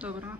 Dobra.